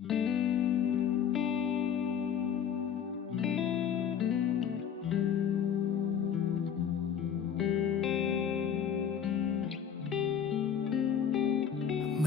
ม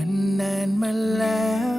ันนานมาแล้ว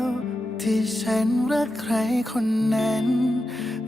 ที่ฉันรักใครคนนั้น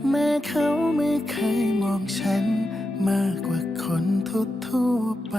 แม้เขาไม่เคยมองฉัน มากกว่าคนทั่วๆไป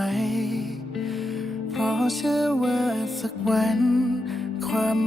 เพราะเชื่อว่าสักวัน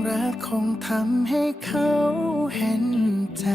รักคงทำให้เขาเห็นใจ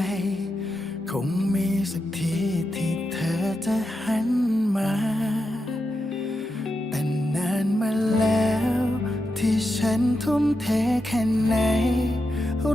คงมีสักทีที่เธอจะหันมาแต่นานมาแล้ว ที่ฉันทุ่มเทแค่ไหน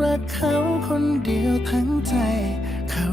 รักเขาคนเดียวทั้งใจ เขา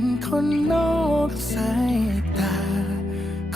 เป็นคนนอกสายตา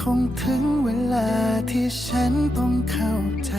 คงถึงเวลาที่ฉันต้องเข้าใจ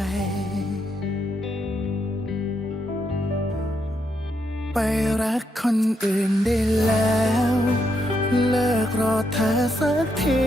ไปรักคนอื่นได้แล้ว เลิกรอเธอสักที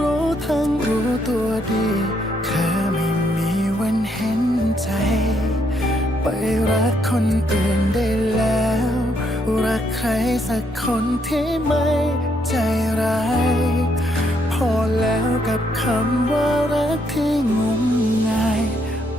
รู้ทั้งรู้ตัวดี เธอไม่มีวันเห็นใจ ไปรักคนอื่นได้แล้ว รักใครสักคนที่ไม่ใจร้าย พอแล้วกับคำว่ารักที่งมงาย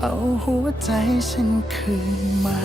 เอาหัวใจฉันคืนมา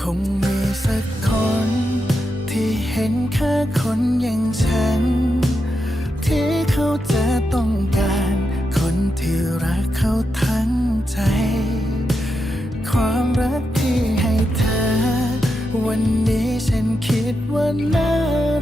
คงมีสักคน ที่เห็นค่าคนอย่างฉัน รักที่ให้เธอ วันนี้ฉันคิดว่าน่า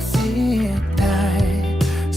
เสียดาย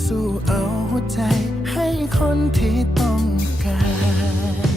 สู้เอาหัวใจให้คนที่ต้องการ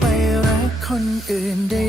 ไปรักคนอื่นได้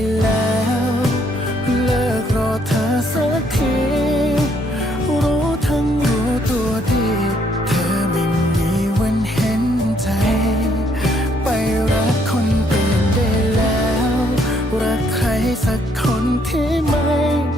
สักคนที่ไม่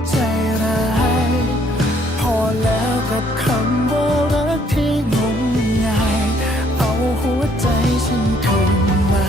ใจร้ายพอแล้วกับคำว่ารักที่งมงายเอาหัวใจฉันคืนมา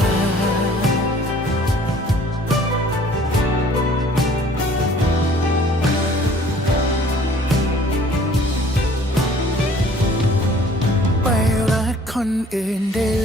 ไปรักคนอื่นได้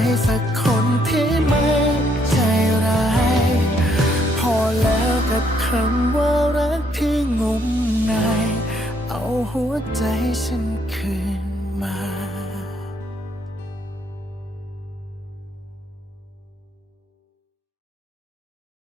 ใครสักคนที่ไม่ใจร้าย พอแล้วกับคำว่ารักที่งมงาย เอาหัวใจฉันคืนมา